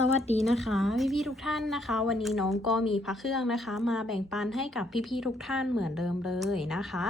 สวัสดีนะคะพี่ๆทุกท่านนะคะ วันนี้น้องก็มีพระเครื่องนะคะ มาแบ่งปันให้กับพี่ๆทุกท่านเหมือนเดิมเลยนะคะ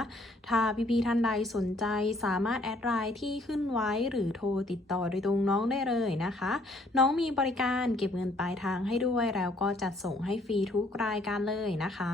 ถ้าพี่ๆท่านใดสนใจสามารถแอดไลน์ที่ขึ้นไว้หรือโทรติดต่อโดยตรงน้องได้เลยนะคะ น้องมีบริการเก็บเงินปลายทางให้ด้วยแล้วก็จัดส่งให้ฟรีทุกรายการเลยนะคะ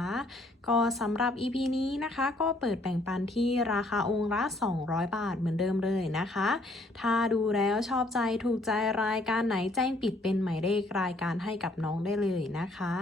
ก็สำหรับ EP นี้นะคะก็เปิดแบ่งปันที่ราคาองค์ละ 200 บาทเหมือนเดิมเลยนะคะ ถ้าดูแล้วชอบใจถูกใจรายการไหนแจ้งปิดเป็นหมายเลขรายการให้กับน้องได้เลยนะคะ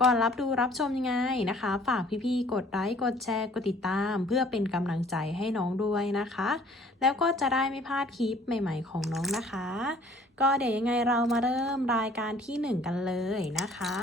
ก่อนรับดูรับชมยังไงนะคะ ฝากพี่ๆกดไลค์กดแชร์กดติดตาม เพื่อเป็นกำลังใจให้น้องด้วยนะคะ แล้วก็จะได้ไม่พลาดคลิปใหม่ ๆ ของน้องนะคะ ก็เดี๋ยวยังไงเรามาเริ่มรายการที่ 1 กันเลยนะคะ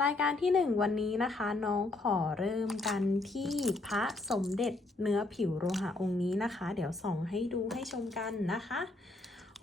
รายการที่ 1 วันนี้นะคะ น้องขอเริ่มกันที่พระสมเด็จเนื้อผิวโลหะองค์นี้นะคะ เดี๋ยวส่องให้ดูให้ชมกันนะคะ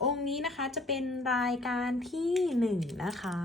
องค์นี้นะคะจะเป็นรายการที่หนึ่งนะคะ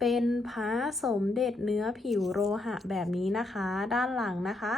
เป็นพระสมเด็จเนื้อผิวโลหะแบบนี้นะคะ ด้านหลังนะคะ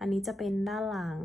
อันนี้จะเป็นด้านหลัง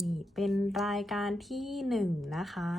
นี่เป็นรายการที่หนึ่งนะคะ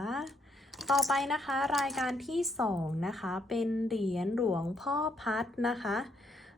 ต่อไปนะคะรายการที่สองนะคะ เป็นเหรียญหลวงพ่อพัดนะคะ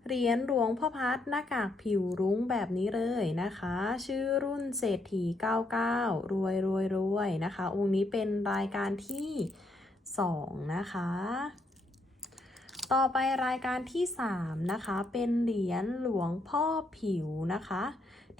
เหรียญหลวงพ่อพัดหน้ากากผิวรุ้งแบบนี้เลยนะคะ ชื่อรุ่นเศรษฐี 99 รวยรวยรวยนะคะ องค์นี้เป็นรายการที่ 2 นะคะ ต่อไปรายการที่ 3 นะคะ เป็นเหรียญหลวงพ่อผิวนะคะ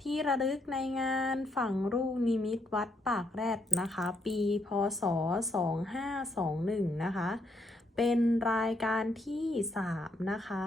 ที่ระลึกในงานฝั่งลูกนิมิตวัดปากแรดนะคะ ปีพศ 2521 นะคะ เป็นรายการที่ 3 นะคะ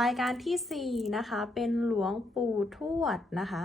รายการที่ 4 นะคะ เป็นหลวงปู่ทวดนะคะ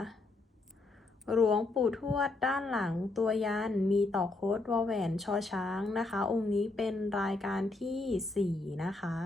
หลวงปู่ทวดด้านหลังตัวยันมีต่อโค้ดวแหวนชอช้างนะคะ องค์นี้เป็นรายการที่ 4 นะคะ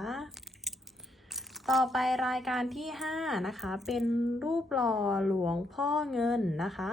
ต่อไปรายการที่ 5 นะคะ เป็นรูปหล่อหลวงพ่อเงินนะคะ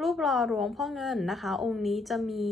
รูปหล่อหลวงพ่อเงินนะคะ องค์นี้จะมี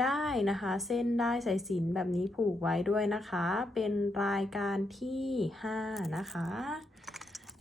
ได้นะคะ เส้นได้สายสิญจนแบบนี้ผูกไว้ด้วยนะคะ เป็นรายการที่ 5 นะคะ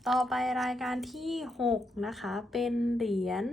ต่อไปรายการที่ 6 นะคะ เป็นเหรียญ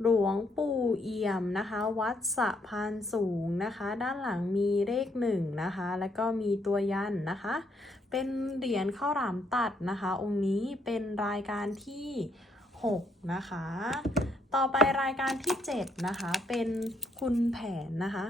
หลวงปู่เอี่ยมนะคะ วัดสะพานสูงนะคะ ด้านหลังมีเลขหนึ่งนะคะ แล้วก็มีตัวยันนะคะ เป็นเหรียญข้าวหลามตัดนะคะ องค์นี้เป็นรายการที่ 6 นะคะ ต่อไปรายการที่ 7 นะคะ เป็นคุณแผนนะคะ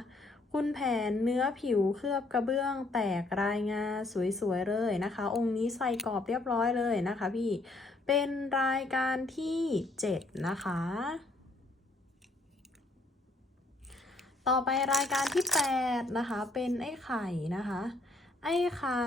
คุณแผนเนื้อผิวเคลือบกระเบื้องแตกรายงาสวยๆเลยนะคะ องค์นี้ใส่กรอบเรียบร้อยเลยนะคะพี่ เป็นรายการที่ 7 นะคะ ต่อไปรายการที่ 8 นะคะ เป็นไอ้ไข่นะคะ ไอ้ไข่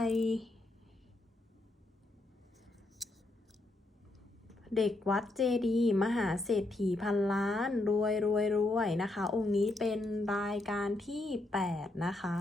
เด็กวัดเจดีย์มหาเศรษฐีพันล้านรวยรวยรวยนะคะ องค์นี้เป็นรายการที่ 8 นะคะ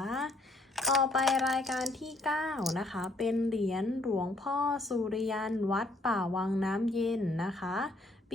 ต่อไปรายการที่ 9 นะคะ เป็นเหรียญหลวงพ่อสุริยันวัดป่าวังน้ำเย็นนะคะ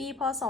ปีพศ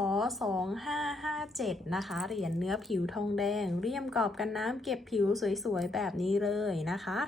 2557 นะคะ เหรียญเนื้อผิวทองแดง เรียมกรอบกันน้ำเก็บผิวสวยๆ แบบนี้เลยนะคะ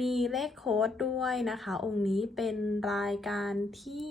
มีเลขโค้ดด้วยนะคะ องค์นี้เป็นรายการที่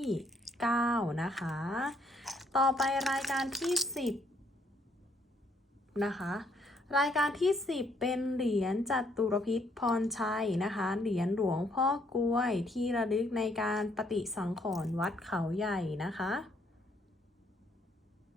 9 นะคะ ต่อไปรายการที่ 10 นะคะรายการที่ 10 เป็นเหรียญจัตุรพิษพรชัยนะคะ เหรียญหลวงพ่อกล้วยที่ระลึกในการปฏิสังขรณ์วัดเขาใหญ่นะคะ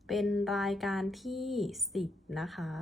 เป็นรายการที่ 10 นะคะ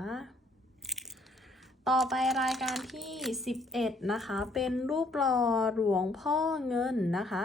ต่อไปรายการที่ 11 นะคะ เป็นรูปหล่อหลวงพ่อเงินนะคะ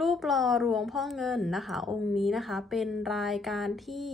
รูปหล่อหลวงพ่อเงินนะคะ องค์นี้นะคะเป็นรายการที่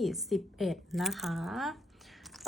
11 นะคะ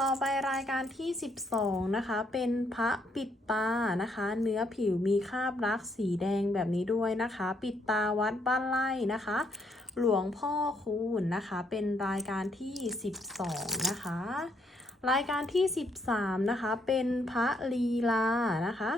ต่อไปรายการที่ 12 นะคะ เป็นพระปิดตานะคะ เนื้อผิวมีคราบรักสีแดงแบบนี้ด้วยนะคะ ปิดตาวัดบ้านไร่นะคะ หลวงพ่อคูณนะคะ เป็นรายการที่ 12 นะคะ รายการที่ 13 นะคะ เป็นพระลีลานะคะ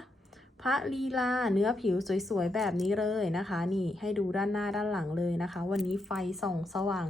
พระลีลาเนื้อผิวสวยๆ แบบนี้เลยนะคะ นี่ให้ดูด้านหน้าด้านหลังเลยนะคะ วันนี้ไฟส่องสว่าง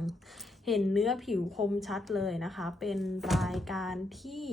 เห็นเนื้อผิวคมชัดเลยนะคะ เป็นรายการที่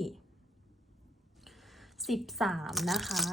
13 นะคะ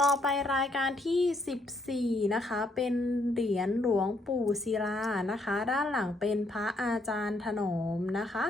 ต่อไปรายการที่ 14 นะคะ เป็นเหรียญหลวงปู่ศิลานะคะ ด้านหลังเป็นพระอาจารย์ถนอมนะคะ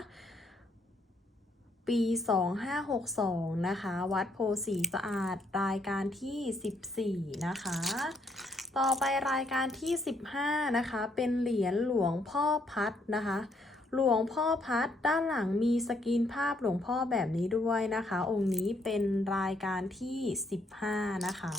ปี 2562 นะคะ วัดโพสีสะอาดรายการที่ 14 นะคะต่อไปรายการที่ 15 นะคะ เป็นเหรียญหลวงพ่อพัดนะคะ หลวงพ่อพัดด้านหลังมีสกรีนภาพหลวงพ่อแบบนี้ด้วยนะคะ องค์นี้เป็นรายการที่ 15 นะคะ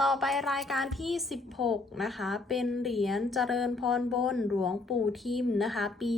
ต่อไปรายการที่ 16 นะคะ เป็นเหรียญเจริญพรบนหลวงปู่ทิมนะคะ ปี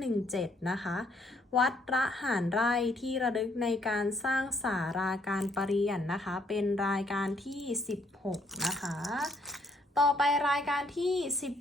2517 นะคะ วัดระหารไร่ที่ระลึกในการสร้างสาราการประเรียนนะคะ เป็นรายการที่ 16 นะคะ ต่อไปรายการที่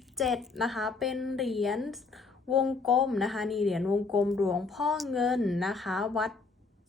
17 นะคะ เป็นเหรียญ วงกลมนะคะนี่เหรียญวงกลมหลวงพ่อเงินนะคะ วัด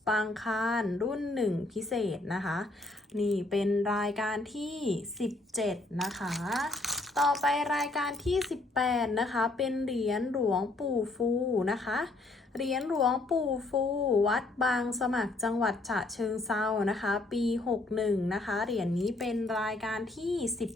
ปางคารรุ่นหนึ่งพิเศษนะคะ นี่เป็นรายการที่ 17 นะคะ ต่อไปรายการที่ 18 นะคะ เป็นเหรียญหลวงปู่ฟูนะคะเหรียญหลวงปู่ฟู วัดบางสมัครจังหวัดฉะเชิงเซานะคะ ปี 61 นะคะ เหรียญนี้เป็นรายการที่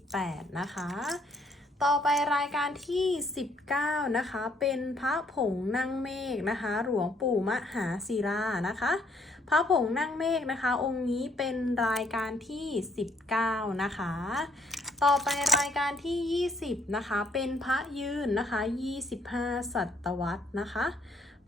18 นะคะ ต่อไปรายการที่ 19 นะคะ เป็นพระผงนั่งเมฆนะคะ หลวงปู่มหาศิรานะคะ พระผงนั่งเมฆนะคะ องค์นี้เป็นรายการที่ 19 นะคะ ต่อไปรายการที่ 20 นะคะ เป็นพระยืนนะคะ 25ศตวรรษนะคะ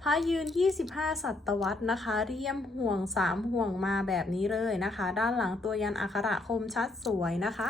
พระยืน 25ศตวรรษนะคะ เรียมห่วง 3 ห่วงมาแบบนี้เลยนะคะ ด้านหลังตัวยันอักขระคมชัดสวยนะคะ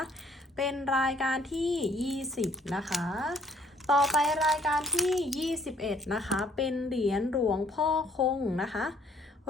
เป็นรายการที่ 20 นะคะ ต่อไปรายการที่ 21 นะคะ เป็นเหรียญหลวงพ่อคงนะคะ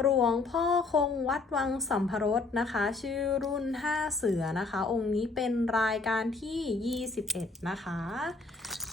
หลวงพ่อคงวัดวังสัมพรสนะคะ ชื่อรุ่น 5 เสือนะคะ องค์นี้เป็นรายการที่ 21 นะคะ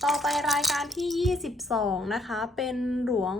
ต่อไปรายการที่ 22 นะคะ เป็นหลวง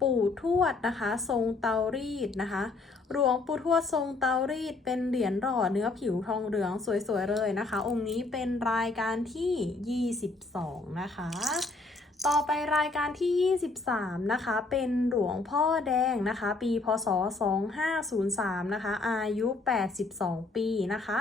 ปู่ทวดนะคะ ทรงเตารีดนะคะ หลวงปู่ทวดทรงเตารีด เป็นเหรียญหล่อเนื้อผิวทองเหลืองสวยๆเลยนะคะ องค์นี้เป็นรายการที่ 22 นะคะ ต่อไปรายการที่ 23 นะคะ เป็นหลวงพ่อแดงนะคะ ปีพศ 2503 นะคะ อายุ 82 ปีนะคะ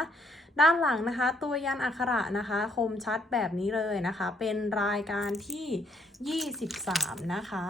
ด้านหลังนะคะ ตัวยันอักขระนะคะ คมชัดแบบนี้เลยนะคะ เป็นรายการที่ 23 นะคะ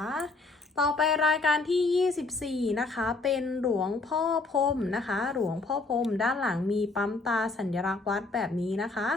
ต่อไปรายการที่ 24 นะคะ เป็นหลวงพ่อพรมนะคะ หลวงพ่อพรมด้านหลังมีปั๊มตาสัญลักษณ์วัดแบบนี้นะคะ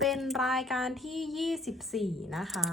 เป็นรายการที่ 24 นะคะ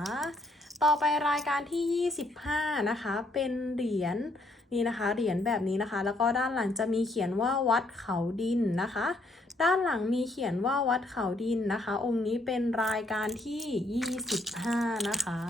ต่อไปรายการที่ 25 นะคะ เป็นเหรียญนี่นะคะ เหรียญแบบนี้นะคะ แล้วก็ด้านหลังจะมีเขียนว่าวัดเขาดินนะคะ ด้านหลังมีเขียนว่าวัดเขาดินนะคะ องค์นี้เป็นรายการที่ 25 นะคะ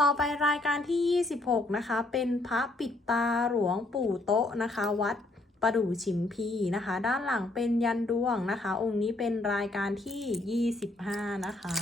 ต่อไปรายการที่ 26 นะคะ เป็นพระปิดตาหลวงปู่โต๊ะนะคะ วัดประดู่ฉิมพีนะคะ ด้านหลังเป็นยันดวงนะคะ องค์นี้เป็นรายการที่ 25 นะคะ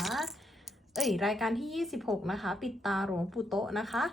เอ้ยรายการที่ 26 นะคะ ปิดตาหลวงปู่โตะนะคะ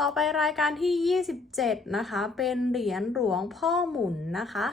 ต่อไปรายการที่ 27 นะคะ เป็นเหรียญหลวงพ่อหมุนนะคะ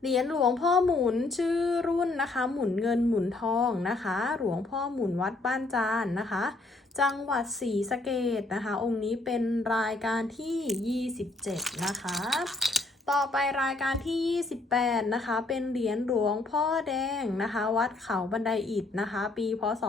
เหรียญหลวงพ่อหมุนชื่อรุ่นนะคะ หมุนเงินหมุนทองนะคะ หลวงพ่อหมุนวัดบ้านจานนะคะ จังหวัดศรีสะเกดนะคะ องค์นี้เป็นรายการที่ 27 นะคะ ต่อไปรายการที่ 28 นะคะ เป็นเหรียญหลวงพ่อแดงนะคะ วัดเขาบันไดอิฐนะคะ ปีพศ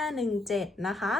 2517 นะคะ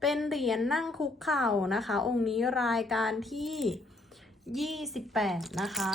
เป็นเหรียญนั่งคุกเข่านะคะ องค์นี้รายการที่ 28 นะคะ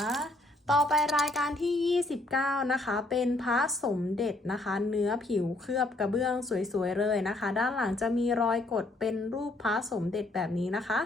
ต่อไปรายการที่ 29 นะคะ เป็นพระสมเด็จนะคะ เนื้อผิวเคลือบกระเบื้องสวยๆเลยนะคะ ด้านหลังจะมีรอยกดเป็นรูปพระสมเด็จแบบนี้นะคะ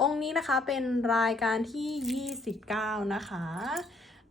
องค์นี้นะคะเป็นรายการที่ 29 นะคะ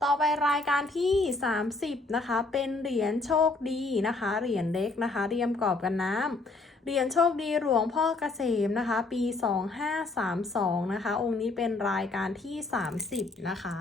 ต่อไปรายการที่ 30 นะคะ เป็นเหรียญโชคดีนะคะ เหรียญเล็กนะคะ เรียมกรอบกันน้ำเหรียญโชคดีหลวงพ่อเกษมนะคะ ปี 2532 นะคะ องค์นี้เป็นรายการที่ 30 นะคะ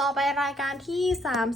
ต่อไปรายการที่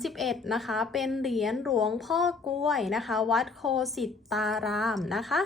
31 นะคะ เป็นเหรียญหลวงพ่อกล้วยนะคะ วัดโคสิตตารามนะคะ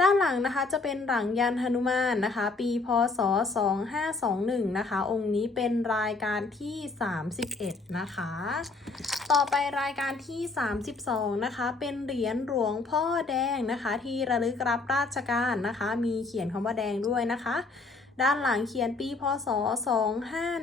ด้านหลังนะคะจะเป็นหลังยันหนุมานนะคะ ปีพศ 2521 นะคะ องค์นี้เป็นรายการที่ 31 นะคะ ต่อไปรายการที่ 32 นะคะ เป็นเหรียญหลวงพ่อแดงนะคะ ที่ระลึกรับราชการนะคะ มีเขียนคำว่าแดงด้วยนะคะ ด้านหลังเขียนปีพศ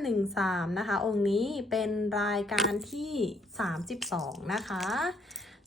2513 นะคะ องค์นี้เป็นรายการที่ 32 นะคะ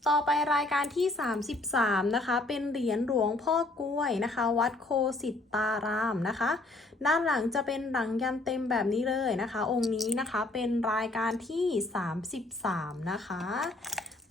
ต่อไปรายการที่ 33 นะคะ เป็นเหรียญหลวงพ่อกล้วยนะคะ วัดโคสิตตารามนะคะ ด้านหลังจะเป็นหลังยันเต็มแบบนี้เลยนะคะ องค์นี้นะคะเป็นรายการที่ 33 นะคะ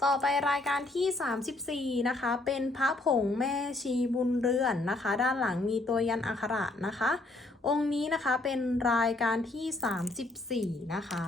ต่อไปรายการที่ 34 นะคะ เป็นพระผงแม่ชีบุญเรือนนะคะ ด้านหลังมีตัวยันอักขระนะคะ องค์นี้นะคะเป็นรายการที่ 34 นะคะ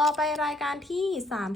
ต่อไปรายการที่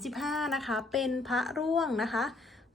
35 นะคะ เป็นพระร่วงนะคะ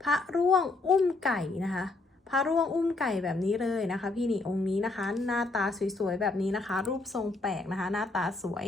พระร่วงอุ้มไก่นะคะ พระร่วงอุ้มไก่แบบนี้เลยนะคะ พี่นี่องค์นี้นะคะ หน้าตาสวยๆแบบนี้นะคะ รูปทรงแปลกนะคะ หน้าตาสวย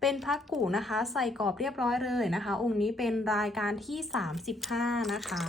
เป็นพระกู่นะคะ ใส่กรอบเรียบร้อยเลยนะคะ องค์นี้เป็นรายการที่ 35 นะคะ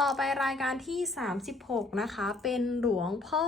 ต่อไปรายการที่ 36 นะคะ เป็นหลวงพ่อ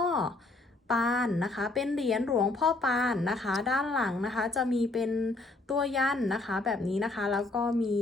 ปานนะคะ เป็นเหรียญหลวงพ่อปานนะคะ ด้านหลังนะคะจะมีเป็นตัวยันนะคะ แบบนี้นะคะแล้วก็มี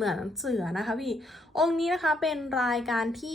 เหมือนเสือนะคะพี่ องค์นี้นะคะเป็นรายการที่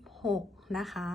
36 นะคะ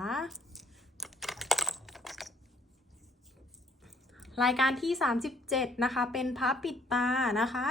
รายการที่ 37 นะคะ เป็นพระปิดตานะคะ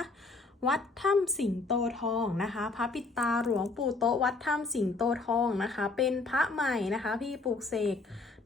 วัดถ้ำสิงโตทองนะคะ พระปิดตาหลวงปู่โตวัดถ้ำสิงโตทองนะคะ เป็นพระใหม่นะคะ พี่ปลูกเสก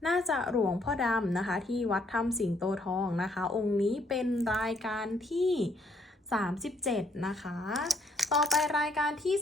น่าจะหลวงพ่อดำนะคะ ที่วัดถ้ำสิงโตทองนะคะ องค์นี้เป็นรายการที่ 37 นะคะ ต่อไปรายการที่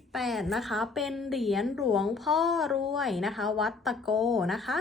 38 นะคะ เป็นเหรียญหลวงพ่อรวยนะคะ วัดตะโกนะคะ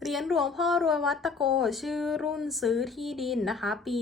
เหรียญหลวงพ่อรวยวัดตะโก ชื่อรุ่นซื้อที่ดินนะคะ ปี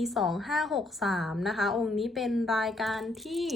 2563 นะคะ องค์นี้เป็นรายการที่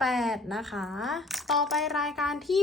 38 นะคะ ต่อไปรายการที่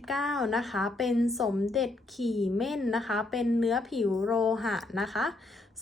39 นะคะ เป็นสมเด็จขี่เม่นนะคะ เป็นเนื้อผิวโลหะนะคะ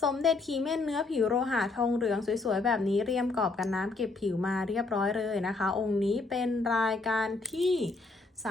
สมเด็จขีเม่นเนื้อผิวโลหะทองเหลืองสวยๆ แบบนี้เรียมกรอบกันน้ำเก็บผิวมาเรียบร้อยเลยนะคะ องค์นี้เป็นรายการที่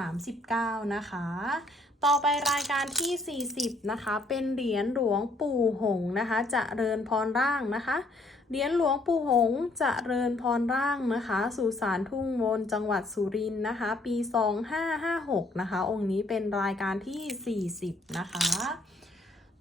39 นะคะ ต่อไปรายการที่ 40 นะคะ เป็นเหรียญหลวงปู่หงนะคะจะเริญพรร่างนะคะเหรียญหลวงปู่หงจะเริญพรร่างนะคะสุสานทุ่งมนจังหวัดสุรินทร์นะคะ ปี 2556 นะคะ องค์นี้เป็นรายการที่ 40 นะคะ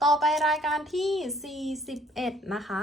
ต่อไปรายการที่ 41 นะคะ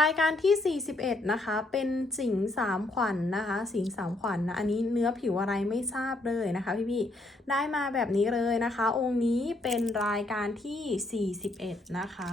รายการที่ 41 นะคะ เป็นสิงสามขวัญนนะคะ สิงสามขวัญนนะ อันนี้เนื้อผิวอะไรไม่ทราบเลยนะคะพี่พี่ได้มาแบบนี้เลยนะคะ องค์นี้เป็นรายการที่ 41 นะคะ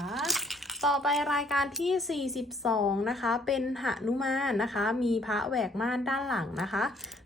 ต่อไปรายการที่ 42 นะคะ เป็นหนุมานนะคะ มีพระแหวกม่านด้านหลังนะคะ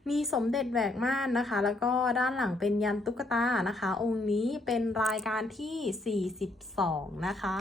มีสมเด็จแหวกม่านนะคะ แล้วก็ด้านหลังเป็นยันตุ๊กตานะคะ องค์นี้เป็นรายการที่ 42 นะคะ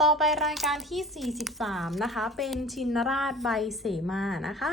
ต่อไปรายการที่ 43 นะคะ เป็นชินราชใบเสมานะคะ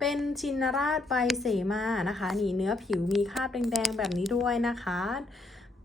เป็นชินราชใบเสมานะคะ นี่เนื้อผิวมีคราบแดงๆแบบนี้ด้วยนะคะ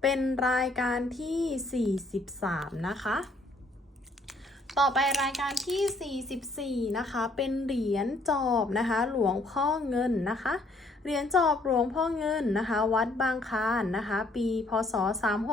เป็นรายการที่ 43 นะคะ ต่อไปรายการที่ 44 นะคะ เป็นเหรียญจอบนะคะ หลวงพ่อเงินนะคะ เหรียญจอบหลวงพ่อเงินนะคะ วัดบางคานนะคะ ปี พศ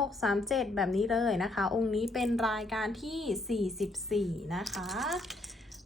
3637 แบบนี้เลยนะคะ องค์นี้เป็นรายการที่ 44 นะคะ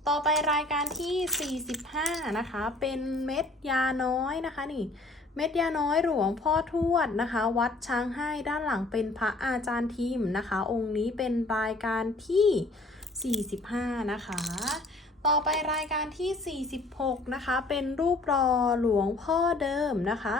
ต่อไปรายการที่ 45 นะคะ เป็นเม็ดยาน้อยนะคะนี่ เม็ดยาน้อยหลวงพ่อทวดนะคะ วัดช้างให้ด้านหลังเป็นพระอาจารย์ทิมนะคะ องค์นี้เป็นรายการที่ 45 นะคะ ต่อไปรายการที่ 46 นะคะ เป็นรูปรอหลวงพ่อเดิมนะคะ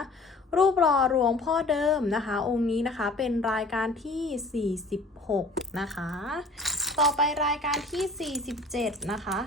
รูปรอหลวงพ่อเดิมนะคะ องค์นี้นะคะเป็นรายการที่ 46 นะคะ ต่อไปรายการที่ 47 นะคะ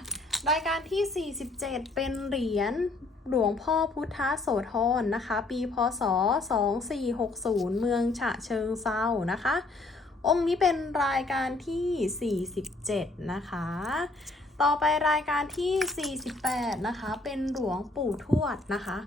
รายการที่ 47 เป็นเหรียญหลวงพ่อพุทธโสธรนะคะ ปีพศ 2460 เมืองฉะเชิงเซานะคะ องค์นี้เป็นรายการที่ 47 นะคะ ต่อไปรายการที่ 48 นะคะ เป็นหลวงปู่ทวดนะคะ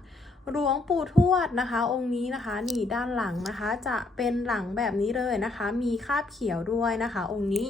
หลวงปู่ทวดนะคะ องค์นี้นะคะนี่ด้านหลังนะคะ จะเป็นหลังแบบนี้เลยนะคะ มีคาบเขียวด้วยนะคะ องค์นี้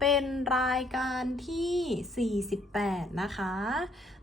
เป็นรายการที่ 48 นะคะ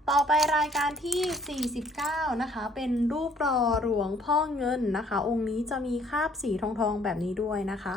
ต่อไปรายการที่ 49 นะคะ เป็นรูปรอหลวงพ่อเงินนะคะ องค์นี้จะมีคาบสีทองทองๆแบบนี้ด้วยนะคะ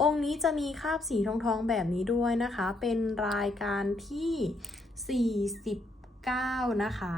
องค์นี้จะมีคาบสีทองทองแบบนี้ด้วยนะคะ เป็นรายการที่ 49 นะคะ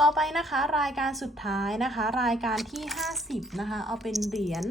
ต่อไปนะคะรายการสุดท้ายนะคะ รายการที่ 50 นะคะ เอาเป็นเหรียญ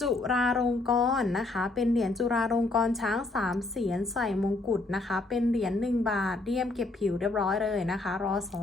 จุราลงกรณ์นะคะ เป็นเหรียญจุราลงกรณ์ช้างสามเสียนใส่มงกุฎนะคะ เป็นเหรียญ1บาทเรียมเก็บผิวเรียบร้อยเลยนะคะ รอสอ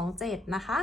127นะคะ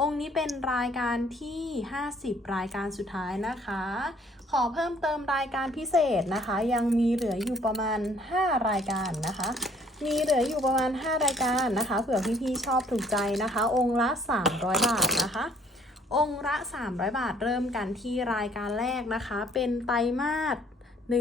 องค์นี้เป็นรายการที่ 50 รายการสุดท้ายนะคะ ขอเพิ่มเติมรายการพิเศษนะคะ ยังมีเหลืออยู่ประมาณ 5 รายการนะคะ มีเหลืออยู่ประมาณ 5 รายการนะคะ เผื่อพี่ๆชอบถูกใจนะคะ องค์ละ 300 บาทนะคะ องค์ละ 300 บาทเริ่มกันที่รายการแรกนะคะ เป็นไตรมาส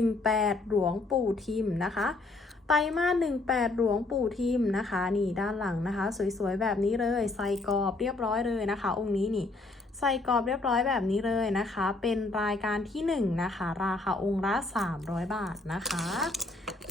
18 หลวงปู่ทิมนะคะ ไตรมาส18 หลวงปู่ทิมนะคะ นี่ด้านหลังนะคะ สวยๆแบบนี้เลย ใส่กรอบเรียบร้อยเลยนะคะ องค์นี้นี่ใส่กรอบเรียบร้อยแบบนี้เลยนะคะ เป็นรายการที่ 1 นะคะ ราคาองค์ละ 300 บาทนะคะ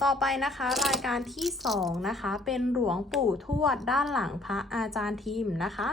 ต่อไปนะคะรายการที่ 2 นะคะ เป็นหลวงปู่ทวดด้านหลังพระอาจารย์ทิมนะคะ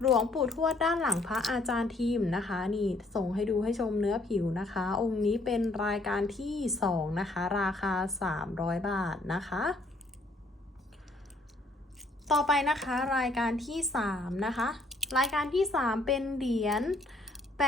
หลวงปู่ทวดด้านหลังพระอาจารย์ทิมนะคะ นี่ส่งให้ดูให้ชมเนื้อผิวนะคะ องค์นี้เป็นรายการที่ 2 นะคะ ราคา 300 บาทนะคะ ต่อไปนะคะรายการที่ 3 นะคะ รายการที่ 3 เป็นเหรียญ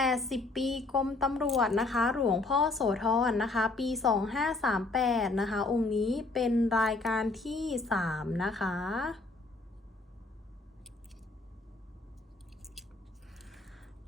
80 ปีกรมตำรวจนะคะ หลวงพ่อโสธรนะคะ ปี 2538 นะคะ องค์นี้เป็นรายการที่ 3 นะคะ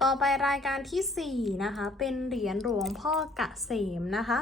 ต่อไปรายการที่ 4 นะคะ เป็นเหรียญหลวงพ่อกเกษมนะคะ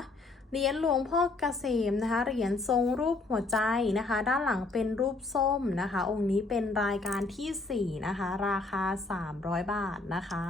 เหรียญหลวงพ่อเกษมนะคะ เหรียญทรงรูปหัวใจนะคะ ด้านหลังเป็นรูปส้มนะคะ องค์นี้เป็นรายการที่ 4 นะคะ ราคา 300 บาทนะคะ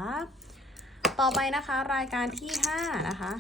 ต่อไปนะคะรายการที่ 5 นะคะ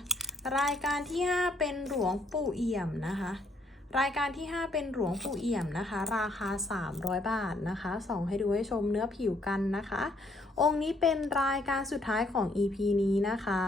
รายการที่ 5 เป็นหลวงปู่เอี่ยมนะคะ รายการที่ 5 เป็นหลวงปู่เอี่ยมนะคะ ราคา 300 บาทนะคะส่องให้ดูให้ชมเนื้อผิวกันนะคะ องค์นี้เป็นรายการสุดท้ายของ EP นี้นะคะ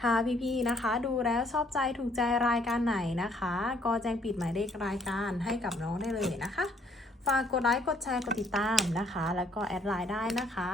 ถ้าพี่ๆนะคะ ดูแล้วชอบใจถูกใจรายการไหนนะคะ ก็แจ้งปิดหมายเลขรายการให้กับน้องได้เลยนะคะ ฝากกดไลค์กดแชร์กดติดตามนะคะ แล้วก็แอดไลน์ได้นะคะ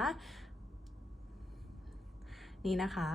นี่นะคะ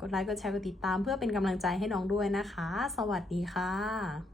กดไลค์กดแชร์กดติดตามเพื่อเป็นกำลังใจให้น้องด้วยนะคะ สวัสดีค่ะ